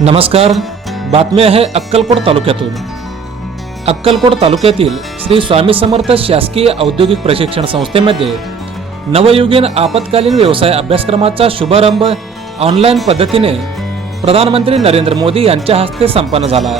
नमस्कार. बातमी आहे अक्कलकोट तालुक्यातून. अक्कलकोट तालुक्यातील श्री स्वामी समर्थ शासकीय औद्योगिक प्रशिक्षण संस्थेमध्ये नवयुगीन आपत्कालीन व्यवसाय अभ्यासक्रमाचा शुभारंभ ऑनलाईन पद्धतीने प्रधानमंत्री नरेंद्र मोदी यांच्या हस्ते संपन्न झाला.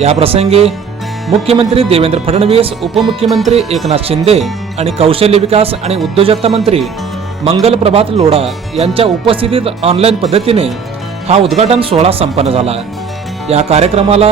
याप्रसंगी मुख्यमंत्री देवेंद्र फडणवीस उपमुख्यमंत्री एकनाथ शिंदे आणि कौशल्य विकास आणि उद्योजकता मंत्री मंगल प्रभात लोढा यांच्या उपस्थितीत ऑनलाईन पद्धतीने हा उद्घाटन सोहळा संपन्न झाला. या कार्यक्रमाला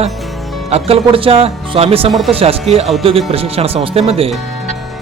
अक्कलकोटच्या स्वामी समर्थ शासकीय औद्योगिक प्रशिक्षण संस्थेमध्ये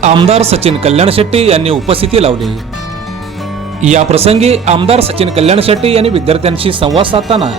आमदार सचिन कल्याण शेट्टी यांनी उपस्थिती लावली. या प्रसंगी आमदार सचिन कल्याण शेट्टी यांनी विद्यार्थ्यांशी संवाद साधताना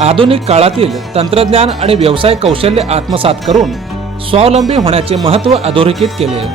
आधुनिक काळातील तंत्रज्ञान आणि व्यवसाय कौशल्य आत्मसात करून स्वावलंबी होण्याचे महत्त्व अधोरेखित केले.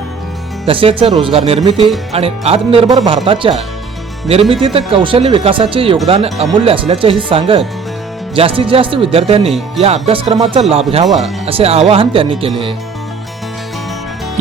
तसेच रोजगार निर्मिती आणि आत्मनिर्भर भारताच्या निर्मितीत कौशल्य विकासाचे योगदान अमूल्य असल्याचेही सांगत जास्तीत जास्त विद्यार्थ्यांनी या अभ्यासक्रमाचा लाभ घ्यावा असे आवाहन त्यांनी केले.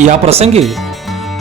या प्रसंगी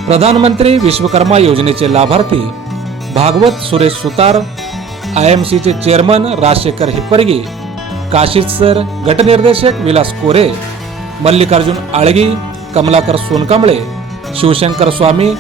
प्रधानमंत्री विश्वकर्मा योजनेचे लाभार्थी भागवत सुरेश सुतार आय एम सीचे चेअरमन राजशेखर हिप्परगी काशीद सर गटनिर्देशक विलास कोरे मल्लिकार्जुन आळगी कमलाकर सोनकांबळे शिवशंकर स्वामी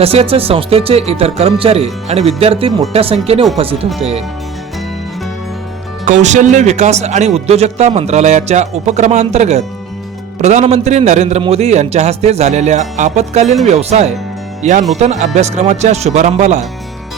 तसेच संस्थेचे इतर कर्मचारी आणि विद्यार्थी मोठ्या संख्येने उपस्थित होते. कौशल्य विकास आणि उद्योजकता मंत्रालयाच्या उपक्रमांतर्गत प्रधानमंत्री नरेंद्र मोदी यांच्या हस्ते झालेल्या आपत्कालीन व्यवसाय या नूतन अभ्यासक्रमाच्या शुभारंभाला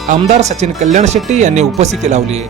आमदार सचिन कल्याण शेट्टी यांनी उपस्थिती लावली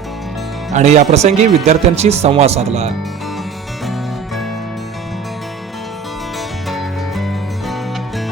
आणि या प्रसंगी विद्यार्थ्यांशी संवाद साधला.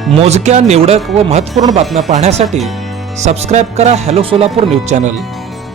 मोजक्या निवडक व महत्त्वपूर्ण बातम्या पाहण्यासाठी सबस्क्राईब करा हॅलो सोलापूर न्यूज चॅनल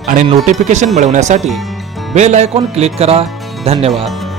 आणि नोटिफिकेशन मिळवण्यासाठी बेल आयकॉन क्लिक करा. धन्यवाद.